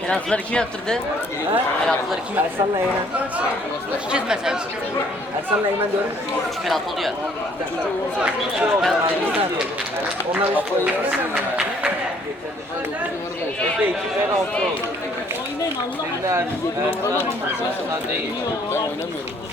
Penaltıları kim yaptırdı? Penaltıları kim yaptırdı? Ersan'la Eymen. İki kez mesela. Ersan'la Eymen diyorum. Üç penaltı oluyor. Onlar üç koyuyor. Efe iki tane altı oldu.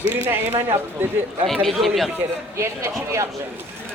Birine Eymen yaptı dedi. Ben Eymen kaleci kim olayım bir yaptı? kere. Diğerinde çivi yaptı.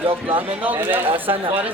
Yok lan. Evet. Ersan yaptı.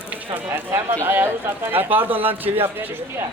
Ersen var ayağı uzaktan Ha pardon lan çivi yaptı. çivi. ya.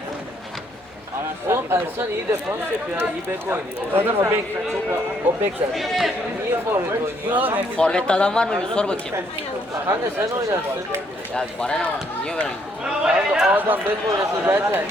Oğlum Ersan iyi defans yapıyor. iyi bek oynuyor. Zaten o bek. O bek zaten. Niye forvet oynuyor? Forvet'te adam var mı? Bir sor bakayım. Kanka sen oynarsın. Ya bana ne var? Niye ben oynayayım? Kanka o adam bek oynasın zaten.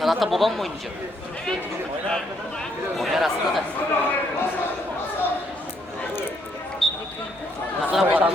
Kanatta babam mı oynayacak? Oynar aslında da. Kanatta da Baran,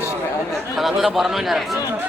kanatta da Baran oynar aslında.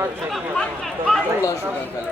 Dur lan şuradan kale.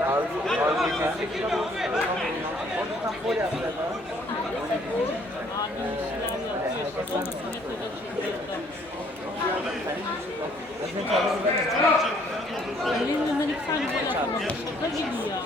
Elinden iki tane gol atamadı. Şaka gibi ya.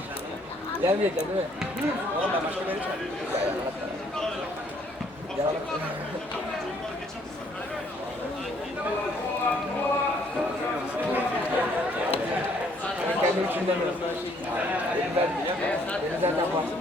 Gelmeyecekler değil mi? Kendim için demiyorum. Benim ben- benim zaten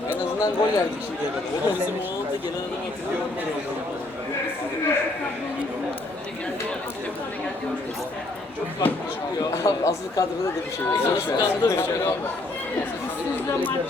En azından gol yerdik şimdiye kadar. Bizim oğlan da gelen adam hatırlıyor. Asıl kadroda da bir şey yok. Asıl kadroda bir şey yok. Sizle maç.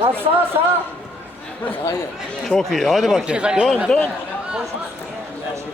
Lan sağ sağ. Aynen. Çok iyi. Hadi bakayım. Dön dön.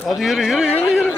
Hadi yürü yürü yürü yürü.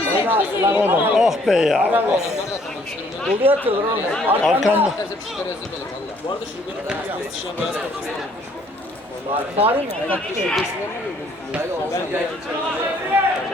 Oğlum ah be ya. Dolu atıyorlar oğlum. Arkanda. Tarih mi?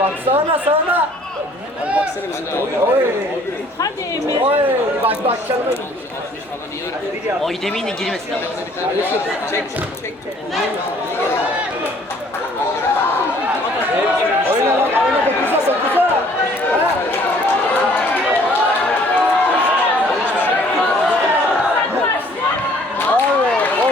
Bak sağına sağına. Baksana bizim Oy. Hadi Emir. Oy. Bak bak çalma. Oy demeyin de girmesin ama. Oyna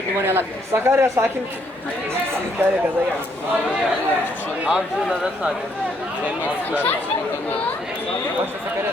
44 numaralar. Sakarya sakin. Sakarya gaza geldi. Avcılar da sakin. Başta Sakarya.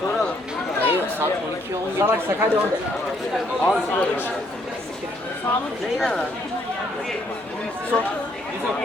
Soralım. Hayır saat 12 oldu. Salak Sakarya orada. Avcılar. Neyine lan? Sor.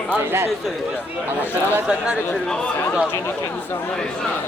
Abi bir şey söyleyeceğim. Anahtarı ver. Sakarya çocuğu.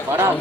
Baran.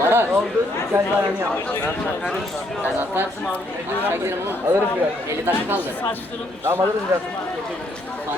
Baran. oldu? Gel bana ne yap? Sen atarsın. Aşağı gidelim oğlum. Alırız biraz. 50 dakika kaldı. Tamam alırız biraz.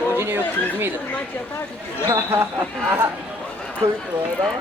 Hoca ne yok? Kırmızı mıydı? Komik bu arada ama.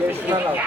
Geçtiler lazım.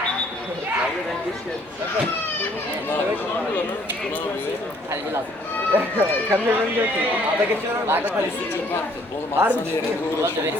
Kalbi lazım. Kamera önünde oturuyor. Ada geçiyorum. Bak kalesi çekme attı. Oğlum atsana yere doğru. Evet.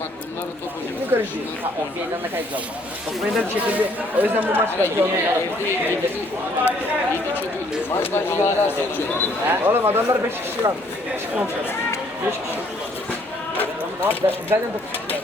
Bak bunların topu. Kim karışıyor? Orta yanında kaleci lazım. Toplayınca bir şekilde. O yüzden bu maç kaçıyor. Maç başlıyor hala seçiyor. Oğlum adamlar 5 kişi lan. Çıkmamışlar. 5 kişi. Ne yaptılar? Zaten 9 kişi.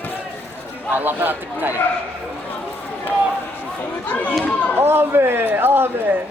Allah'tan attık bir tane. Abi, abi.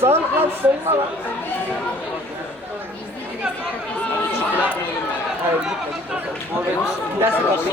Sağ lan soluna lan. Hayır gitme gitme. Gidersin anladın?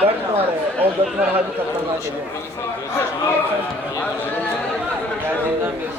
Dört numara. O dört numara hadi kaptanlar geliyor. Geldiğinden beri.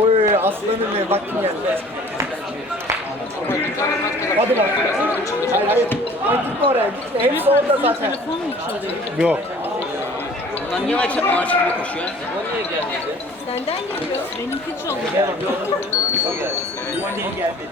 Oy aslanım ya bak kim geldi. Hadi bak. Hayır hayır. Hayır gitme oraya gitme. Hepsi orada zaten. Telefon mu çalıyor? Yok. Lan niye açıp ağaç gibi koşuyor? Telefon niye gelmedi? Senden geliyor. Benimki çalıyor. Gelmedi. Gelmedi.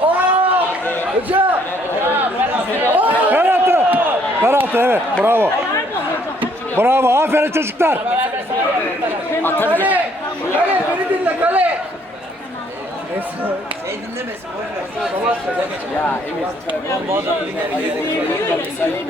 Aa! Hoca! Penaltı! Penaltı evet bravo aferin çocuklar. Kale! Kale beni dinle kale! Seni dinlemesin. Ya Emir. Bu adam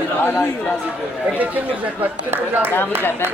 Hala itiraz ediyor. Bekle kim vuracak bak? Kim vuracak? Ben vuracağım ben.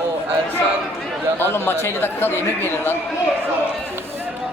O Ersan. Oğlum maça 50 dakika kala yemek verir lan.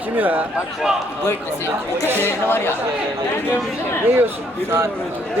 Kim ya? Bu eklesi. O köşelerinde var ya. Ne yiyorsun?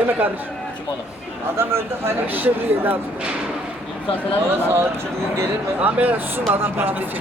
Mi kardeşim? Kim oğlum? Adam öldü hala bir şey değil abi. Musa selam olsun. Sağlıkçılığın gelir mi? Tamam beyler susun da adam para diyecek.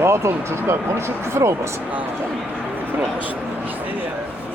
Rahat olun çocuklar. Konuşun küfür olmasın. Küfür olmasın.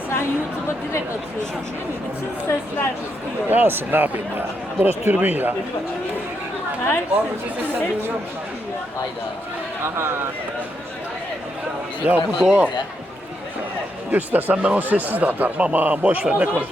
Sen YouTube'a direkt atıyorsun değil mi? Bütün sesler çıkıyor. Yalsın ne yapayım ya. Burası türbün ya. Her ses hep Hayda. Ya bu doğa. İstersen ben onu sessiz de atarım ama boş ver ne konuş.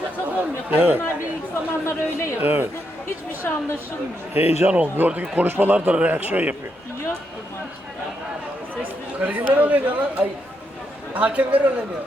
Evet. Bir ilk zamanlar öyle yapıyor. Evet. Hiçbir şey anlaşılmıyor. Heyecan olmuyor. Oradaki konuşmalar da reaksiyon yapıyor. Yok bu maç. Sesleri lan. Ay. Hakemler oynanıyor.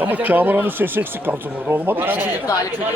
Ama Kamuran'ın sesi eksik kaldı burada. Olmadı ki. Çocuk da Ali çocuk.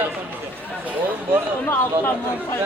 onu alttan montaj.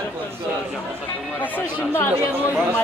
Aslında şimdi arayan ne oluyor?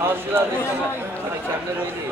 Avcılar değil. Hakemler öyle değil.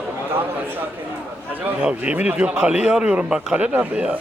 Ya yemin ediyorum kaleyi arıyorum ben. Kale nerede ya?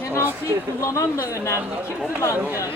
Penaltıyı kullanan da önemli. Kim kullanacak?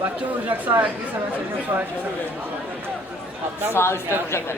Bak kim vuracak sağ ayaklıysa ben söyleyeceğim sağ ayaklıysa. Sağ üstte vuracaklar.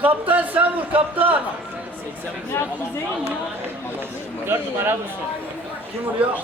Kaptan sen vur kaptan. Ya Kuzey mi? Dört numara mısın? Kim vuruyor?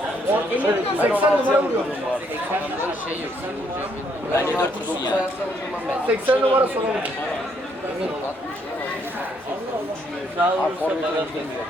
80 numara vuruyor. Bence 4 vursun ya. 80 numara sola vuruyor. Sağ vurursa bana.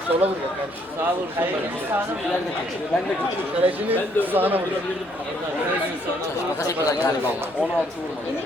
Sola vuruyor. Sağ vurursa bana. Ben de küçük. Kalecinin sağına vuruyor. Makas yapıyorlar galiba onlar. 16 vurmadı.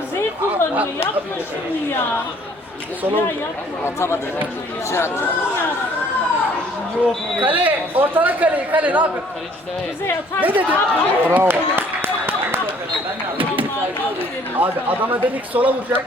Kuzey kullanıyor. Yapma şunu ya. Yapma Atamadı. Attı. ya. Kale! Ortana kaleyi kale ne yapıyor? Kuzey atar. Ne dedi? Bravo. Abi adama dedik sola vuracak.